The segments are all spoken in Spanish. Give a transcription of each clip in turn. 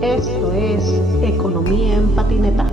Esto es Economía en Patineta.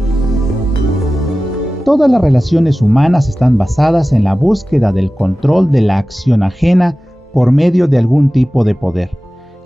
Todas las relaciones humanas están basadas en la búsqueda del control de la acción ajena por medio de algún tipo de poder,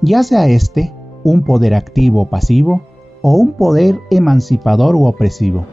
ya sea este un poder activo o pasivo, o un poder emancipador u opresivo.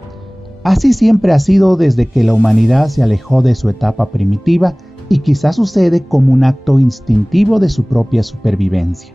Así siempre ha sido desde que la humanidad se alejó de su etapa primitiva y quizás sucede como un acto instintivo de su propia supervivencia.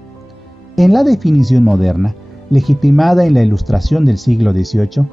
En la definición moderna, legitimada en la ilustración del siglo XVIII,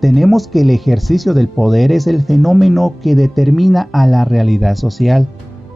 tenemos que el ejercicio del poder es el fenómeno que determina a la realidad social,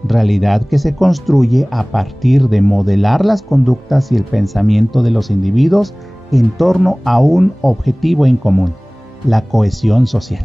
realidad que se construye a partir de modelar las conductas y el pensamiento de los individuos en torno a un objetivo en común, la cohesión social.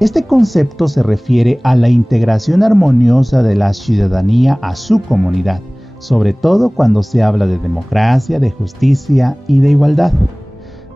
Este concepto se refiere a la integración armoniosa de la ciudadanía a su comunidad, sobre todo cuando se habla de democracia, de justicia y de igualdad.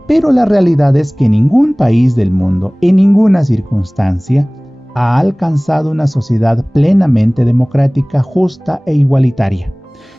Pero la realidad es que ningún país del mundo, en ninguna circunstancia, ha alcanzado una sociedad plenamente democrática, justa e igualitaria.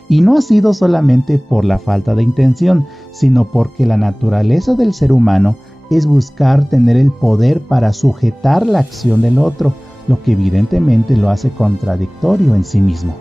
Y no ha sido solamente por la falta de intención, sino porque la naturaleza del ser humano es buscar tener el poder para sujetar la acción del otro, lo que evidentemente lo hace contradictorio en sí mismo.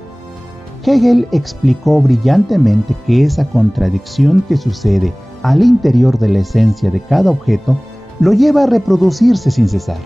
Hegel explicó brillantemente que esa contradicción que sucede al interior de la esencia de cada objeto lo lleva a reproducirse sin cesar,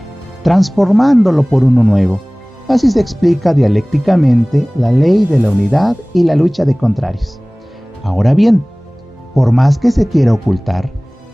transformándolo por uno nuevo. Así se explica dialécticamente la ley de la unidad y la lucha de contrarios. Ahora bien, por más que se quiera ocultar,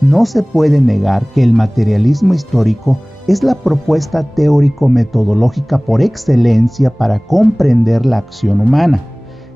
no se puede negar que el materialismo histórico es la propuesta teórico-metodológica por excelencia para comprender la acción humana.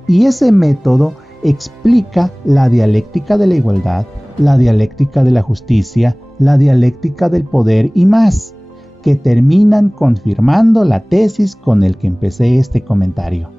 Y ese método explica la dialéctica de la igualdad, la dialéctica de la justicia, la dialéctica del poder y más, que terminan confirmando la tesis con el que empecé este comentario.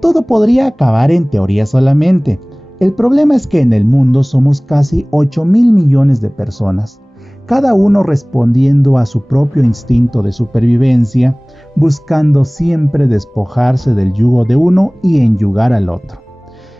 Todo podría acabar en teoría solamente, el problema es que en el mundo somos casi 8 mil millones de personas, cada uno respondiendo a su propio instinto de supervivencia, buscando siempre despojarse del yugo de uno y enyugar al otro.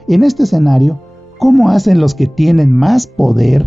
En este escenario, ¿cómo hacen los que tienen más poder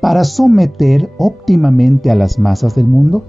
para someter óptimamente a las masas del mundo?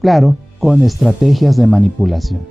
Claro, con estrategias de manipulación.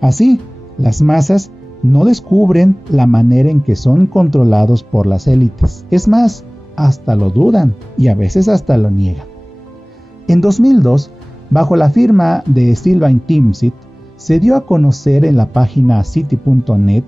Así, las masas no descubren la manera en que son controlados por las élites. Es más, hasta lo dudan y a veces hasta lo niegan. En 2002, bajo la firma de Sylvain Timsit, se dio a conocer en la página city.net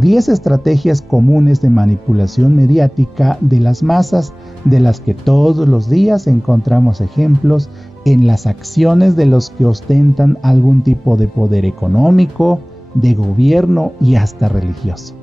10 estrategias comunes de manipulación mediática de las masas de las que todos los días encontramos ejemplos en las acciones de los que ostentan algún tipo de poder económico, de gobierno y hasta religioso.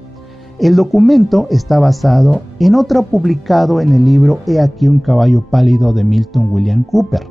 El documento está basado en otro publicado en el libro He aquí un caballo pálido de Milton William Cooper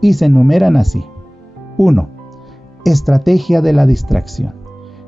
y se enumeran así. 1. Estrategia de la distracción,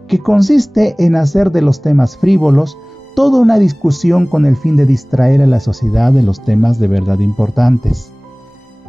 que consiste en hacer de los temas frívolos toda una discusión con el fin de distraer a la sociedad de los temas de verdad importantes.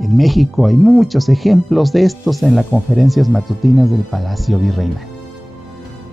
En México hay muchos ejemplos de estos en las conferencias matutinas del Palacio Virreinal.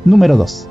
Número 2.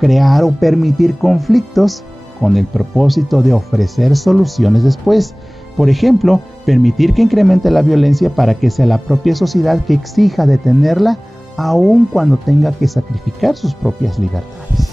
Crear o permitir conflictos con el propósito de ofrecer soluciones después. Por ejemplo, permitir que incremente la violencia para que sea la propia sociedad que exija detenerla aun cuando tenga que sacrificar sus propias libertades.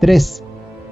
3.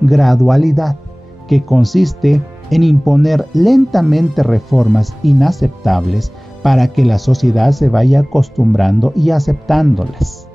Gradualidad, que consiste en imponer lentamente reformas inaceptables para que la sociedad se vaya acostumbrando y aceptándolas.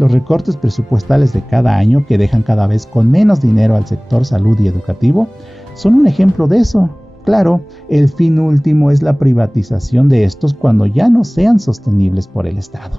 Los recortes presupuestales de cada año que dejan cada vez con menos dinero al sector salud y educativo son un ejemplo de eso. Claro, el fin último es la privatización de estos cuando ya no sean sostenibles por el Estado.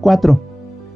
4.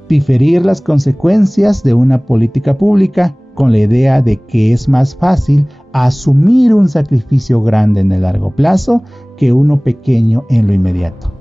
Diferir las consecuencias de una política pública con la idea de que es más fácil asumir un sacrificio grande en el largo plazo que uno pequeño en lo inmediato.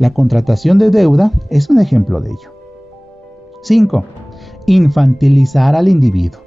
La contratación de deuda es un ejemplo de ello. 5. Infantilizar al individuo.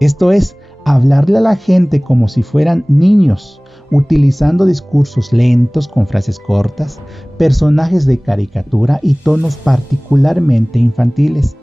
Esto es, hablarle a la gente como si fueran niños, utilizando discursos lentos con frases cortas, personajes de caricatura y tonos particularmente infantiles.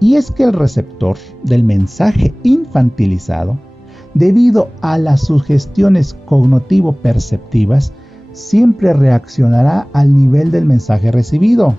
Y es que el receptor del mensaje infantilizado, debido a las sugestiones cognitivo-perceptivas, siempre reaccionará al nivel del mensaje recibido.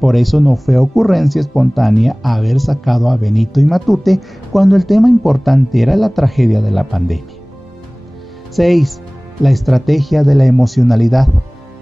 Por eso no fue ocurrencia espontánea haber sacado a Benito y Matute cuando el tema importante era la tragedia de la pandemia. 6. La estrategia de la emocionalidad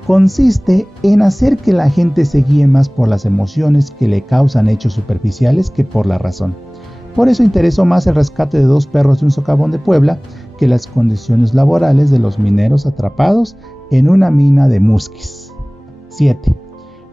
consiste en hacer que la gente se guíe más por las emociones que le causan hechos superficiales que por la razón. Por eso interesó más el rescate de dos perros de un socavón de Puebla que las condiciones laborales de los mineros atrapados en una mina de musquis. 7.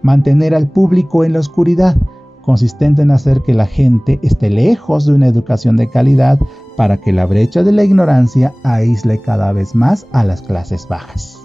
Mantener al público en la oscuridad, consistente en hacer que la gente esté lejos de una educación de calidad para que la brecha de la ignorancia aísle cada vez más a las clases bajas.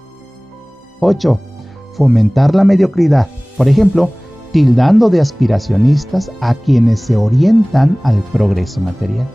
8. Fomentar la mediocridad, por ejemplo, tildando de aspiracionistas a quienes se orientan al progreso material.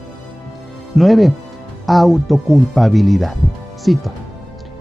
9. Autoculpabilidad. Cito.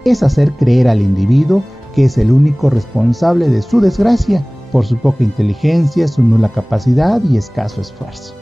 Es hacer creer al individuo que es el único responsable de su desgracia por su poca inteligencia, su nula capacidad y escaso esfuerzo.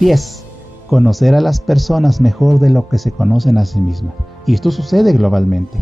10. Conocer a las personas mejor de lo que se conocen a sí mismas. Y esto sucede globalmente.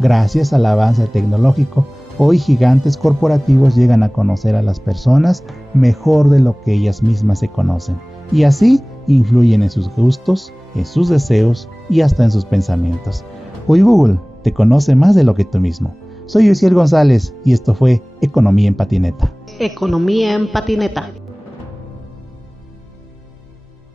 Gracias al avance tecnológico, hoy gigantes corporativos llegan a conocer a las personas mejor de lo que ellas mismas se conocen y así influyen en sus gustos, en sus deseos y hasta en sus pensamientos. Hoy Google te conoce más de lo que tú mismo. Soy Luciel González y esto fue Economía en Patineta. Economía en Patineta.